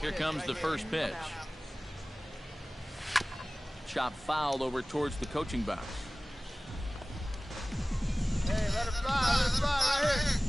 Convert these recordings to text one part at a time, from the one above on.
Here comes the first pitch. Chop foul over towards the coaching box. Hey, let it fly, let it fly right here.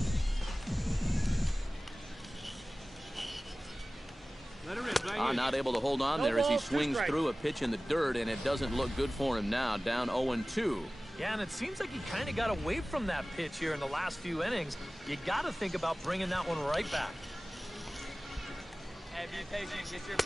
Ah, not able to hold on there as he swings through a pitch in the dirt, and it doesn't look good for him now. Down 0-2. Yeah, and it seems like he kind of got away from that pitch here in the last few innings. You got to think about bringing that one right back.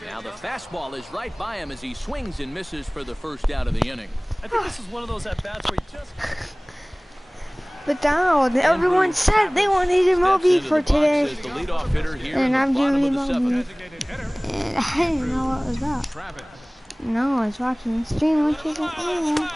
Now the fastball is right by him as he swings and misses for the first out of the inning. I think this is one of those at-bats where you just... But down. Everyone said they wanted MLB for today. And I'm doing MLB. And I didn't know what was up. No, I was watching the stream, which isn't anymore.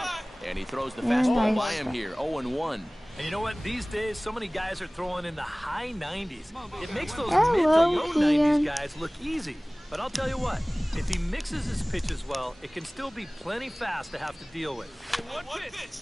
And he throws the fastball by him here, 0-1. And you know what? These days, so many guys are throwing in the high 90s. It makes those Hello, mid to low 90s guys look easy. But I'll tell you what, if he mixes his pitches well, it can still be plenty fast to have to deal with.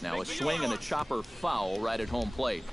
Now a swing and a chopper foul right at home plate.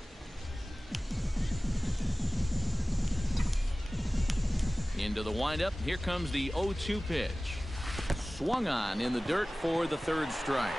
Into the windup. Here comes the 0-2 pitch. Swung on in the dirt for the third strike.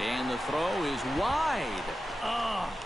And the throw is wide. Ah,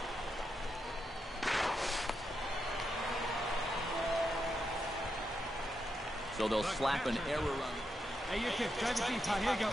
So they'll slap an error on.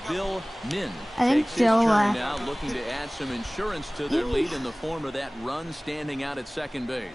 Bill Min I think takes his Joe turn left. now, looking to add some insurance to their lead in the form of that run standing out at second base.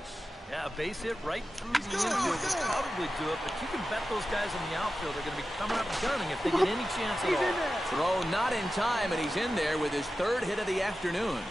yeah, a base hit right through the infield will probably do it, but you can bet those guys in the outfield are going to be coming up gunning if they get any chance at all. Throw not in time, and he's in there with his third hit of the afternoon.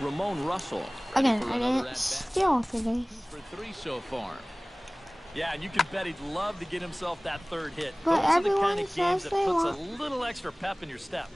Ramon Russell. Again, I didn't steal today. For three so far. Yeah, and you can bet he'd love to get himself that third hit. But Those are the kind of games that puts want- a little extra pep in your step.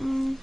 Mm.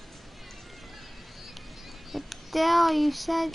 But Dale, you said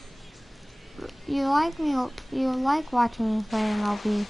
you like me. You like watching me play MLB.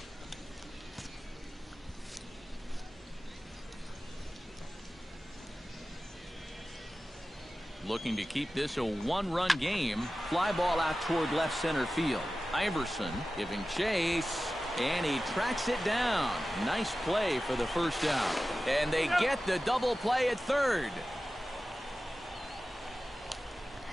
Looking to keep this a one-run game. Fly ball out toward left center field. Iverson giving chase. And he tracks it down. Nice play for the first out. And they get the double play at third.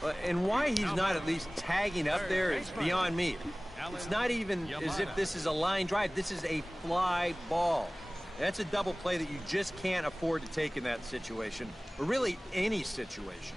Uh, And why he's not at least tagging up there is beyond me. It's not even as if this is a line drive. This is a fly ball. That's a double play that you just can't afford to take in that situation, or really any situation.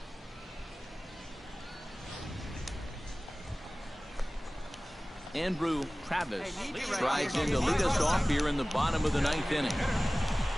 Andrew Travis strides in to lead us off here in the bottom of the ninth inning.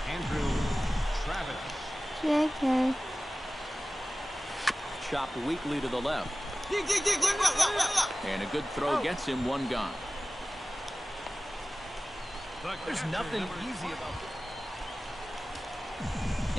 Andrew Travis. JK. Chopped weakly to the left. And a good throw gets him one gone. There's nothing easy about this.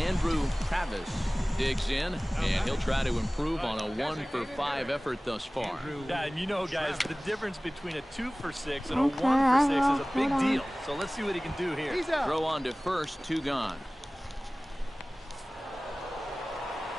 Andrew Travis digs in, and he'll try to improve on a one for five effort thus far. Yeah, and you know, guys, the difference between a two for six and a one-for-six is a big deal. So let's see what he can do here. He's out. Throw on to first, two gone.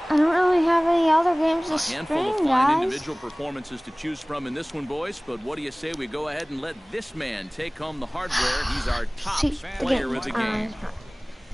I don't really have any other games A handful of fine individual performances to choose from in this one, boys. But what do you say we go ahead and let this man take home the hardware? He's our top See, player again, of the uh, game.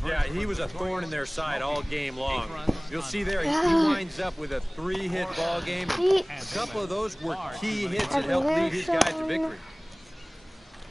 Yeah, he was a thorn in their side all game long. You'll see there, he, he winds up with a three-hit ball game. A couple of those were key hits that helped lead his guys to victory.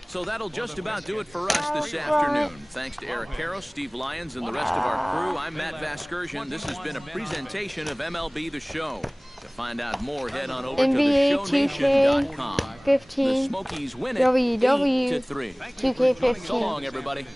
So that'll just about do it for us this afternoon. Thanks to Eric Caro, Steve Lyons, and the rest of our crew, I'm Matt Vasgersian. This has been a presentation of MLB The Show. To find out more, head on over NBA to theshownation.com. The 15, Smokies win it WW 8 to 3. 2K15. So long, everybody.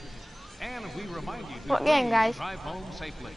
And we remind you to What game, guys? drive home safely.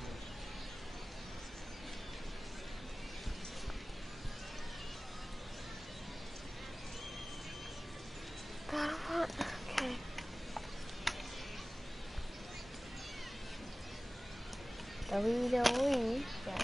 WWE. Yeah.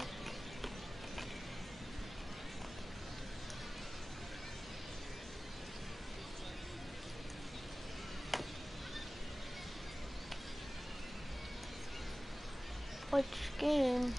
Which game?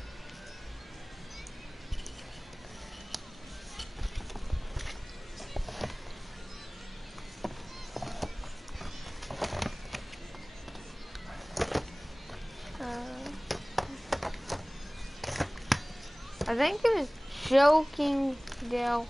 I think it was joking, Dale.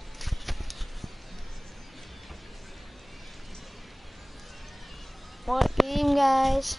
What game, guys?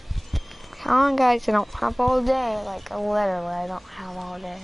Come on, guys. I don't have all day. Like, literally, I don't have all day.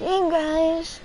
Game, guys.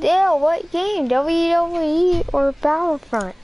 Dale, what game? WWE or Battlefront?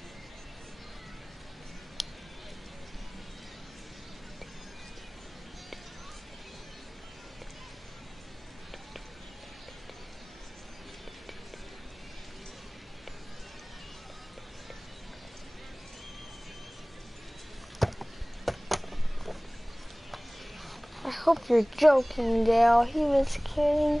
Hope you're joking, Dale. He was kidding.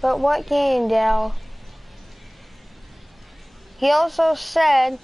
But what game, Dale? He also said,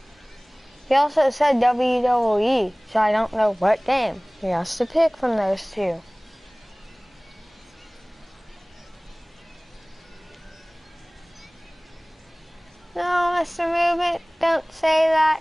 he also said WWE, so I don't know what game. He has to pick from those two. No, Mr. Movement, don't say that.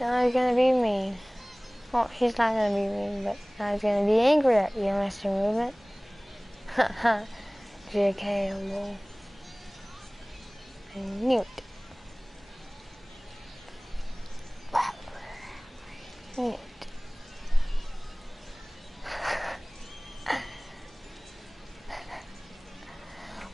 Now he's gonna be mean. He's not gonna be mean, but now he's gonna be angry at you, Mr. Movement. Haha. JK, lol. I knew it. I knew it.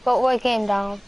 but what game, Donald?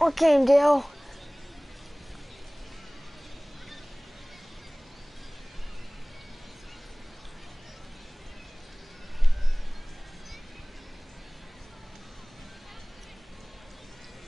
What game, Dale?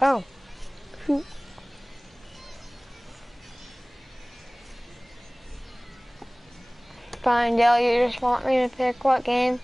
Oh. Fine, Dale, you just want me to pick what game?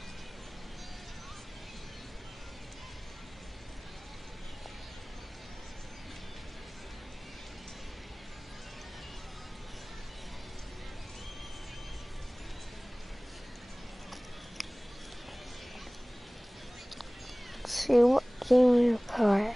See what game we play.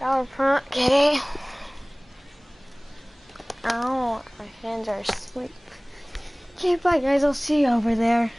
Battlefront, okay. Oh, my hands are asleep. Okay, bye guys, I'll see you over there.